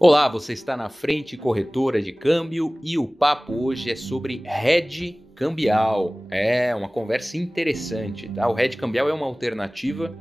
Olá, você está na frente corretora de câmbio e o papo hoje é sobre hedge cambial. É uma conversa interessante, tá? O hedge cambial é uma alternativa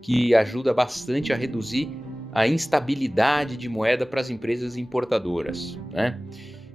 que ajuda bastante a reduzir a instabilidade de moeda para as empresas importadoras, né?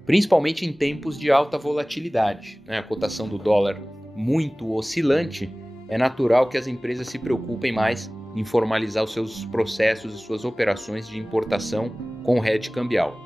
Principalmente em tempos de alta volatilidade, né? A cotação do dólar muito oscilante, é natural que as empresas se preocupem mais em formalizar os seus processos e suas operações de importação com hedge cambial.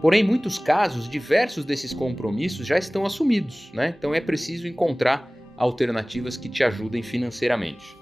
Porém, em muitos casos, diversos desses compromissos já estão assumidos, né? então é preciso encontrar alternativas que te ajudem financeiramente.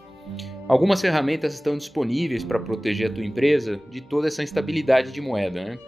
Algumas ferramentas estão disponíveis para proteger a tua empresa de toda essa instabilidade de moeda. Né?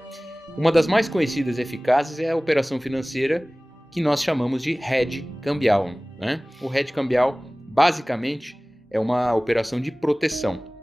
Uma das mais conhecidas e eficazes é a operação financeira que nós chamamos de hedge cambial. Né? O hedge cambial, basicamente, é uma operação de proteção.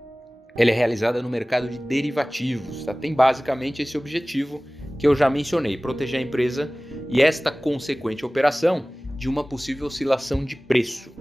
Ela é realizada no mercado de derivativos, tá? tem basicamente esse objetivo que eu já mencionei: proteger a empresa e esta consequente operação de uma possível oscilação de preço,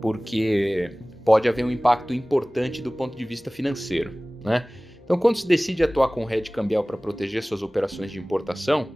porque pode haver um impacto importante do ponto de vista financeiro. Né? Então, quando se decide atuar com hedge cambial para proteger suas operações de importação,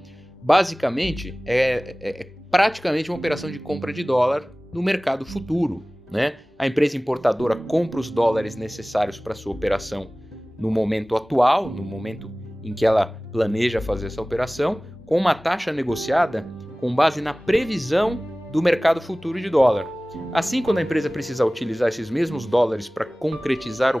basicamente é, é, é praticamente uma operação de compra de dólar no mercado futuro, né? A empresa importadora compra os dólares necessários para sua operação no momento atual, no momento em que ela planeja fazer essa operação, com uma taxa negociada com base na previsão do mercado futuro de dólar. Assim, quando a empresa precisar utilizar esses mesmos dólares para concretizar o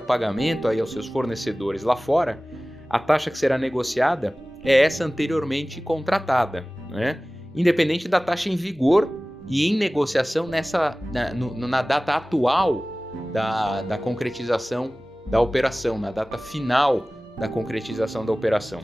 pagamento aí aos seus fornecedores lá fora, a taxa que será negociada é essa anteriormente contratada, né? independente da taxa em vigor e em negociação nessa na, no, na data atual da, da concretização da operação, na data final da concretização da operação.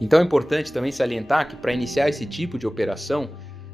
Então é importante também salientar que para iniciar esse tipo de operação,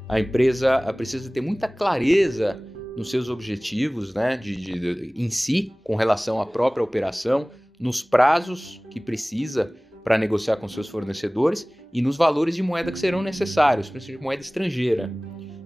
a empresa precisa ter muita clareza nos seus objetivos né, de, de, de, em si, com relação à própria operação, nos prazos que precisa para negociar com seus fornecedores e nos valores de moeda que serão necessários, principalmente moeda estrangeira.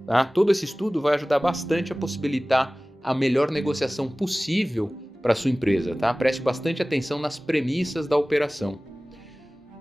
Tá? Todo esse estudo vai ajudar bastante a possibilitar a melhor negociação possível para sua empresa. Tá? Preste bastante atenção nas premissas da operação.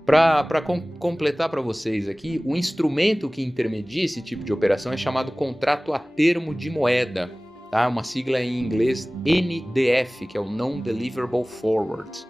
Para com, completar para vocês aqui, o instrumento que intermedia esse tipo de operação é chamado contrato a termo de moeda, tá? uma sigla em inglês NDF, que é o Non-Deliverable Forward.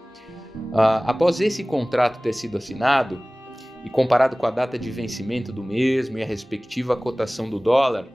Uh, após esse contrato ter sido assinado, e comparado com a data de vencimento do mesmo e a respectiva cotação do dólar,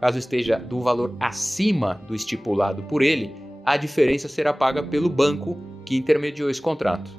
caso esteja do valor acima do estipulado por ele, a diferença será paga pelo banco que intermediou esse contrato.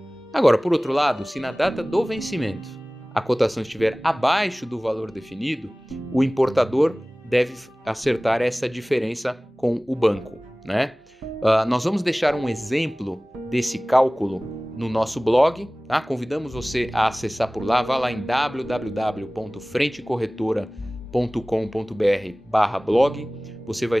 Agora, por outro lado, se na data do vencimento a cotação estiver abaixo do valor definido, o importador deve acertar essa diferença com o banco. Né? Uh, nós vamos deixar um exemplo desse cálculo no nosso blog. Tá? Convidamos você a acessar por lá. Vá lá em www.frentecorretora.com.br blog. Você vai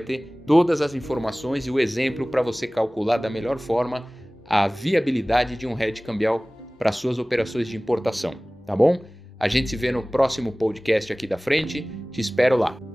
ter todas as informações e o exemplo para você calcular da melhor forma a viabilidade de um hedge cambial para suas operações de importação, tá bom? A gente se vê no próximo podcast aqui da frente. Te espero lá.